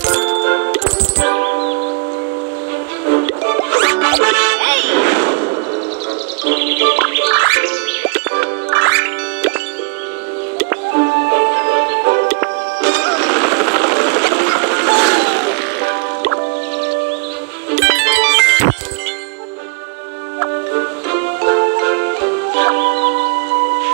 Thank